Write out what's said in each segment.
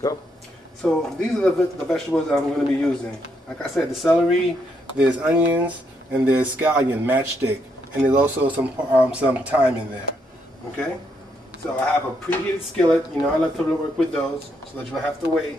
Go. So these are the, the vegetables that I'm going to be using. Like I said, the celery, there's onions, and there's scallion, matchstick, and there's also some um, some thyme in there. Okay. So I have a preheated skillet. You know, I like to work with those so that you don't have to wait.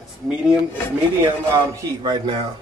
It's medium. It's medium um, heat right now.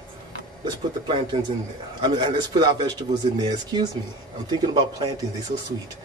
Let's put the plantains in there. I mean, let's put our vegetables in there. Excuse me. I'm thinking about plantains. They're so sweet.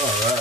All right.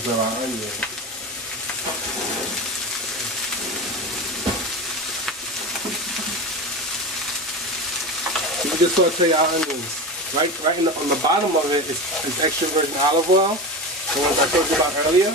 Are our onions. We just saute our onions. Right, right the, on the bottom of it is, is extra virgin olive oil, the ones I told you about earlier.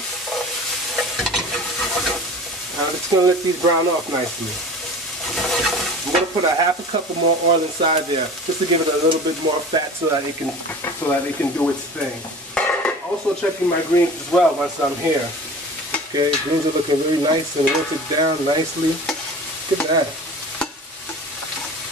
I'm just gonna let these brown off nicely. I'm gonna put a half a cup of more oil inside there, just to give it a little bit more fat, so that it can, so that it can do its thing. Also checking my greens as well once I'm here. Okay, greens are looking really nice and wilted down nicely. Look at that.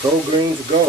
Go greens, go.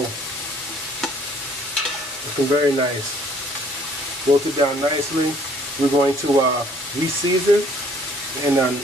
Looking very nice. Wilted down nicely. We're going to uh, re-season and then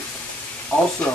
also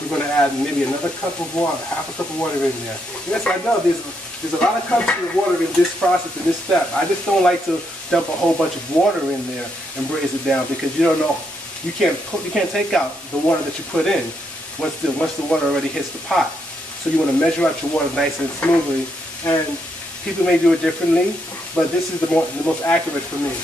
we're going to add maybe another cup of water, half a cup of water in there. Yes, I know there's there's a lot of cups of water in this process, in this step. I just don't like to dump a whole bunch of water in there and braise it down because you don't know, you can't put, you can't take out the water that you put in once the once the water already hits the pot. So you want to measure out your water nice and smoothly. And people may do it differently, but this is the more the most accurate for me.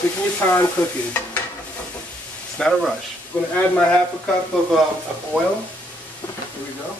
Taking your time cooking. It's not a rush. I'm going to add my half a cup of, uh, of oil. Here we go.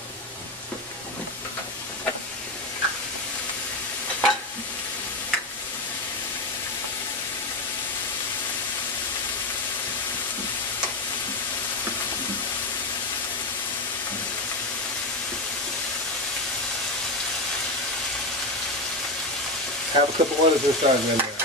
Half a couple is inside right now.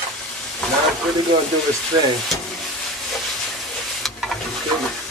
Now it's really to do its thing.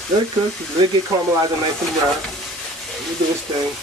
Let it cook. Let it get caramelized and nice and brown. Let it do its thing.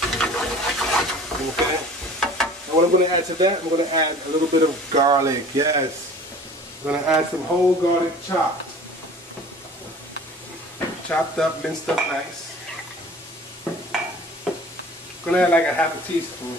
Okay. And what I'm to add to that, I'm going to add a little bit of garlic. Yes. I'm going to add some whole garlic chopped. Chopped up, minced up nice. I'm to add like a half a teaspoon.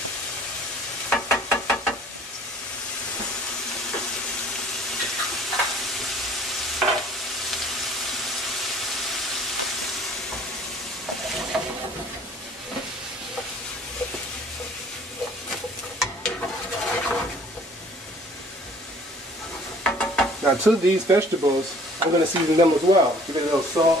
Now to these vegetables, I'm going to season them as well. Give it a little salt,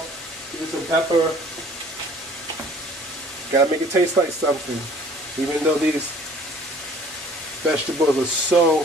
give it some pepper. Gotta make it taste like something. Even though these vegetables are so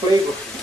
flavorful.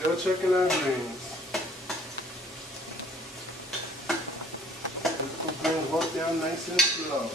Still checking our greens. Let's put greens work down nice and slow.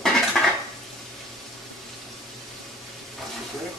Okay.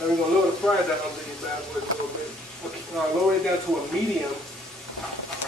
Now we're gonna lower the fry down on these bad a little bit. Okay, uh, lower it down to a medium,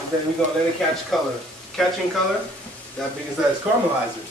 and then we're gonna let it catch color. Catching color, that means that it's caramelizing.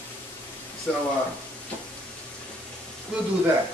So uh, we'll do that.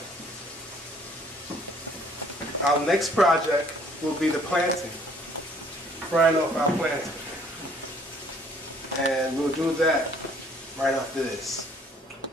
Our next project will be the plantain, frying off our plantain. And we'll do that right after this.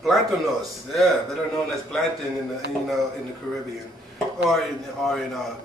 Plantanos, yeah, better known as plantain in the you know in the Caribbean, or in or in uh,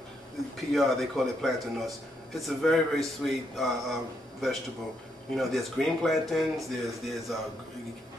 PR they call it plantanos. It's a very very sweet uh, um, vegetable. You know, there's green plantains, there's there's uh,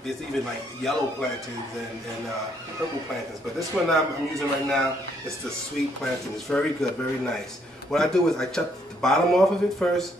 there's even like yellow plantains and, and uh, purple plantains. But this one I'm, I'm using right now is the sweet plantain. It's very good, very nice. What I do is I chop the bottom off of it first,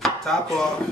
top off,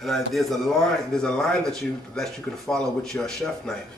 and I, there's a line. There's a line that you that you can follow with your chef knife.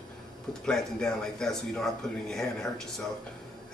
Put the plantain down like that so you don't have to put it in your hand and hurt yourself.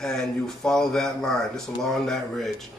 And you follow that line just along that ridge.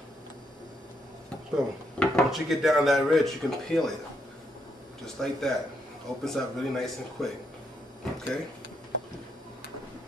Boom. Once you get down that ridge, you can peel it. Just like that. Opens up really nice and quick. Okay?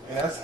Know,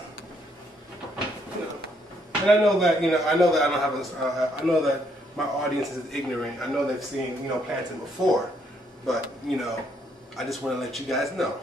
and I know that, you know, I know that I don't have a, uh, I know that my audience is ignorant. I know they've seen, you know, plantain before. But, you know, I just want to let you guys know.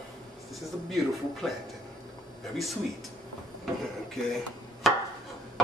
This is a beautiful plantain. Very sweet. Okay.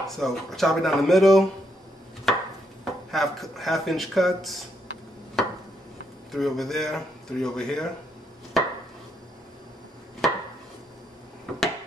So I chop it down the middle. Half half inch cuts. Three over there, three over here.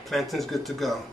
Plantain's good to go.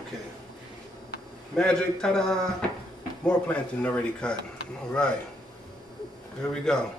Okay. Magic, ta-da! More plantain already cut. All right. There we go.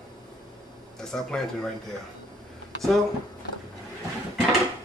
That's our plantain right there. So,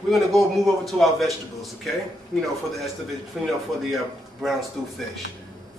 we're gonna go move over to our vegetables, okay? You know, for the you know, for the uh, brown stew fish.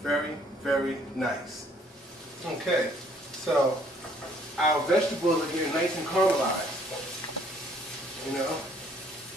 Very, very nice. Okay, so our vegetables are getting nice and caramelized. You know,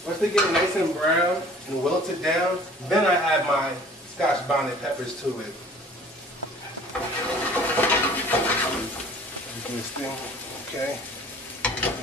once they get nice and brown and wilted down, then I add my scotch bonnet peppers to it. This thing, okay.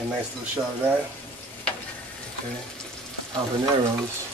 A nice little shot of that. Okay. Habaneros.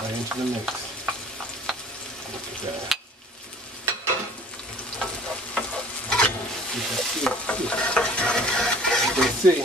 Right into the mix. Look at that. You can see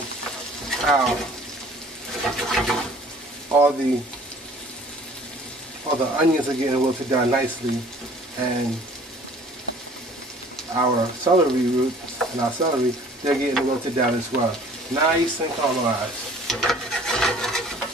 how all the all the onions are getting wilted down nicely and our celery roots and our celery, they're getting wilted down as well. Nice and caramelized.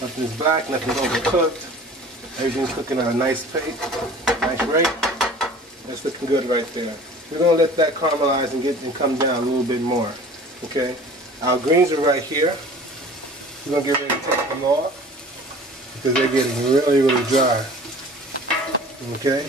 Nothing's black, nothing's overcooked. Everything's cooking at a nice pace, nice rate. That's looking good right there. We're gonna let that caramelize and get and come down a little bit more. Okay? Our greens are right here. We're gonna get ready to take them off because they're getting really, really dry. Okay?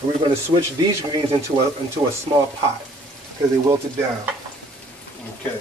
And we're going to switch these greens into a, into a small pot because they wilted down. Okay.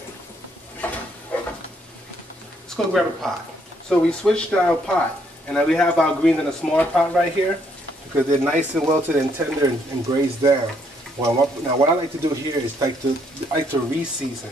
Let's go grab a pot. So we switched our pot and now we have our greens in a small pot right here because they're nice and wilted and tender and, and braised down. Well, now what I like to do here is like to like to reseason,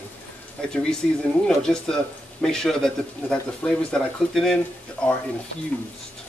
like to reseason, you know, just to make sure that the that the flavors that I cooked it in are infused.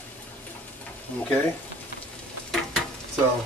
Okay. So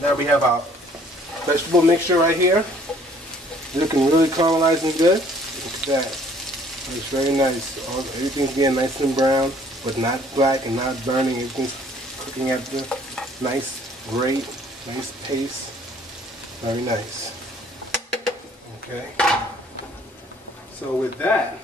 now we have our vegetable mixture right here. Looking really caramelizing good. Look at that. It's very nice. All, everything's getting nice and brown, but not black and not burning. Everything's cooking at the nice, great, nice pace. Very nice. Okay. So with that,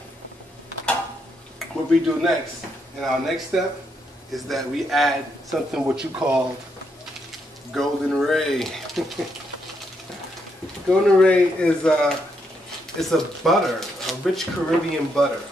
what we do next, and our next step, is that we add something what you call Golden Ray. Golden Ray is a, it's a butter, a rich Caribbean butter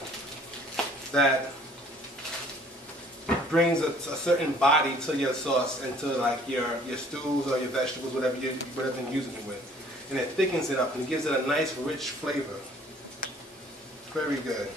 that brings a, a, certain body to your sauce and to like your, your stews or your vegetables, whatever you whatever you're using it with. And it thickens it up and it gives it a nice rich flavor. Very good.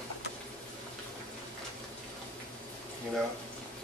You know,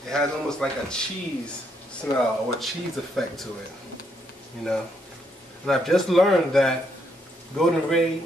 it has almost like a cheese smell or a cheese effect to it, you know. And I've just learned that Golden Ray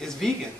is vegan.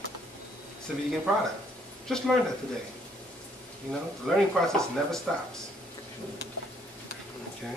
It's a vegan product. Just learned that today. You know, the learning process never stops. Okay.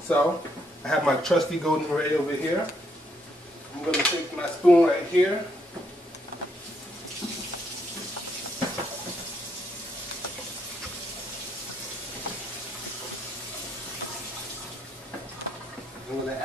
So, I have my trusty Golden Ray over here. I'm going to take my spoon right here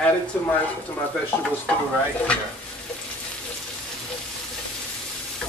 add it to my to my vegetable stew right here.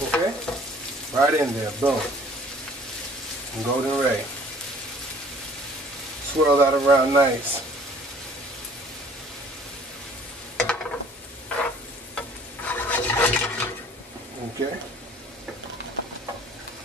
Okay? Right in there. Boom. Golden ray. Swirl that around nice. Okay?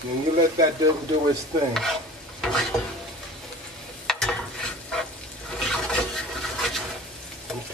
And you let that do, do its thing.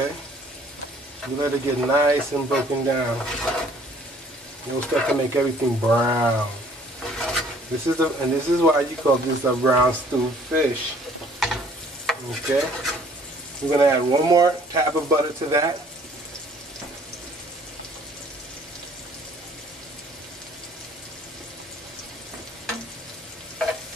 Okay? You let it get nice and broken down. You'll start to make everything brown. This is the, and this is why you call this a brown stew fish. Okay? We're going to add one more tab of butter to that.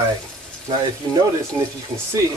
Now if you notice and if you can see,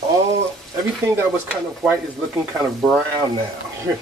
all everything that was kind of white is looking kind of brown now.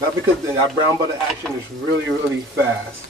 Not because the our brown butter action is really, really fast.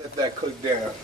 Let that cook down.